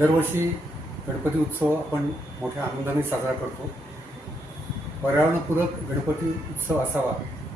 दरवर्षी गणपती उत्सव आपण मोठ्या आनंदाने साजरा करतो. पर्यावरणपूरक गणपती उत्सव असावा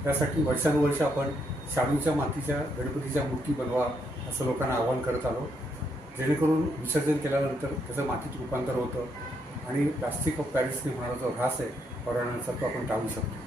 यासाठी वर्षानुवर्ष आपण शाडूच्या मातीच्या गणपतीच्या मूर्ती बनवा असं लोकांना आवाहन करत आलो. जेणेकरून विसर्जन केल्यानंतर त्याचं मातीत रूपांतर होतं आणि प्लास्टिक ऑफ पॅरिसने होणारा जो ऱ्हास आहे पर्यावरणाचा तो आपण टाळू शकतो.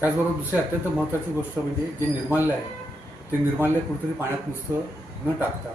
त्याचबरोबर दुसरी अत्यंत महत्त्वाची गोष्ट म्हणजे जे निर्माल्य आहे ते निर्माल्य कुठेतरी पाण्यात नुसतं न टाकता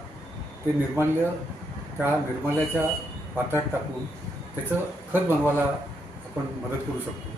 ते निर्माल्य त्या निर्मल्याच्या पात्रात टाकून त्याचं खत बनवायला आपण मदत करू शकतो.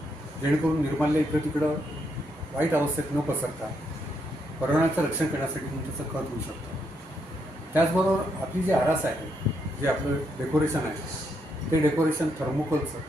जेणेकरून निर्माल्य इकडं तिकडं वाईट अवस्थेत न पसरता पर्यावरणाचं रक्षण करण्यासाठी म्हणून त्याचं खत होऊ शकतं. त्याचबरोबर आपली जी आरास आहे जे आपलं डेकोरेशन आहे ते डेकोरेशन थर्मोकोलचं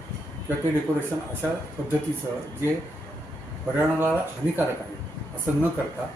किंवा ते डेकोरेशन अशा पद्धतीचं जे पर्यावरणाला हानिकारक आहे असं न करता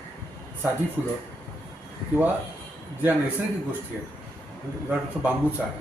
साधी फुलं किंवा ज्या नैसर्गिक गोष्टी आहेत म्हणजे उदाहरणार्थ बांबूचं आहे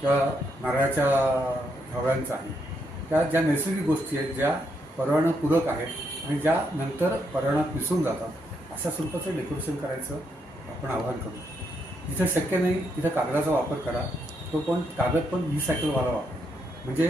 किंवा नारळाच्या झावळ्यांचा आहे. त्या ज्या नैसर्गिक गोष्टी आहेत ज्या पर्यावरणपूरक आहेत आणि ज्या नंतर पर्यावरणात मिसळून जातात अशा स्वरूपाचं डेकोरेशन करायचं आपण आवाहन करू. जिथं शक्य नाही तिथं कागदाचा वापर करा. तो पण कागद पण रिसायकलवाला वापर. म्हणजे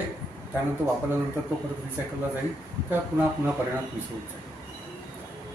त्यानंतर वापरल्यानंतर तो परत रिसायकलला जाईल किंवा पुन्हा पुन्हा परिणाम मिसळून जाईल.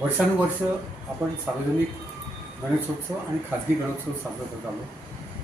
वर्षानुवर्ष आपण सार्वजनिक गणेशोत्सव आणि खाजगी गणेशोत्सव साजरा करत आलो.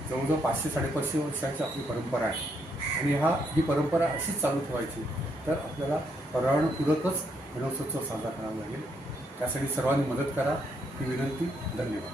जवळजवळ पाचशे साडेपाचशे वर्षाची आपली परंपरा आहे. आणि हा ही परंपरा अशीच चालू ठेवायची तर आपल्याला पर्यावरणपूरकच गणेशोत्सव साजरा करावा लागेल. त्यासाठी सर्वांनी मदत करा. ही विनंती. धन्यवाद.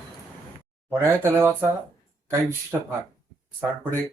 वडाळ्या तलावाचा काही विशिष्ट भाग साठपुढे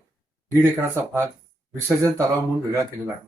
दीड एकराचा भाग विसर्जन तलाव म्हणून वेगळा केलेला आहे.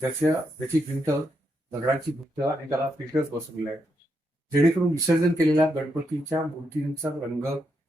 ज्याच्या त्याची भिंत दगडांची भिंत आणि त्याला फिल्टर्स बसवलेले आहेत. जेणेकरून विसर्जन केलेल्या गणपतीच्या मूर्तींचा रंग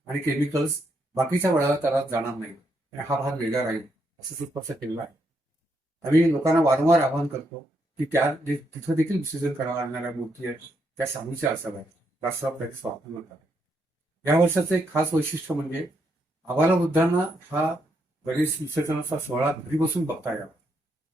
आणि केमिकल्स बाकीच्या वडाळ्या त्याला जाणार नाही. आणि हा भाग वेगळा राहील असं सुस्पष्ट केलेलं आहे. आम्ही लोकांना वारंवार आवाहन करतो की त्या जे तिथं देखील विसर्जन करावं लागणाऱ्या मूर्ती आहेत त्या शाडूच्या असाव्यात राष्ट्र पॅरिस वापरू नका या वर्षाचं एक खास वैशिष्ट्य म्हणजे आम्हाला वृद्धांना हा गणेश विसर्जनाचा सोहळा घरी बसून बघता यावा.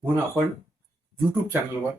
म्हणून आपण युट्यूब चॅनलवर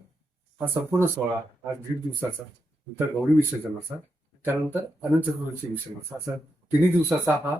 हा संपूर्ण सोहळा हा दीड दिवसाचा नंतर गौरी विसर्जनाचा त्यानंतर अनंत चतुर्थी विसर्जनाचा असा तिन्ही दिवसाचा हा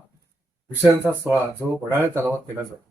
विषयांचा सोहळा जो वडाळ्या तलावात केला जातो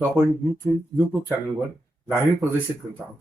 तो आपण युट्यूब चॅनलवर लाईव्ह प्रदर्शित करत आहोत.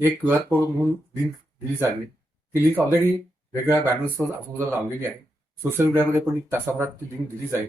एक क्यू आर कोड म्हणून लिंक दिली जावी ती लिंक ऑलरेडी वेगवेगळ्या बॅनर्सवर अगोदर लावलेली आहे. सोशल मीडियामध्ये पण एक तासाभरात ती लिंक दिली जाईल.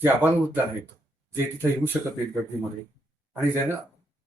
जे अबालवृद्ध आहेत जे तिथे येऊ शकत नाहीत गर्दीमध्ये आणि ज्यांना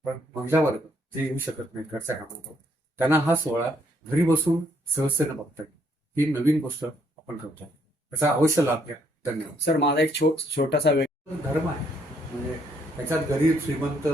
पण महिला वर्ग जे येऊ शकत नाहीत घरच्या कामात त्यांना हा सोहळा घरी बसून सहजतेनं बघता येईल. ही नवीन गोष्ट आपण करतो त्याचा अवश्य लाभ घ्या. धन्यवाद. सर माझा एक छोट छोटासा वेळ धर्म आहे. म्हणजे त्याच्यात गरीब श्रीमंत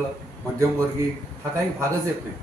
मध्यमवर्गीय हा काही भागच येत नाही.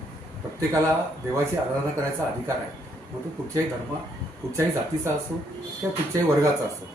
प्रत्येकाला देवाची आराधना करायचा अधिकार आहे. मग तो कुठच्याही धर्म कुठच्याही जातीचा असो किंवा कुठच्याही वर्गाचा असो.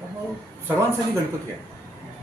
त्यामुळं सर्वांसाठी गणपती आहे.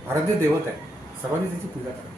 आराध्य दैवत आहे. सर्वांनी त्याची पूजा करा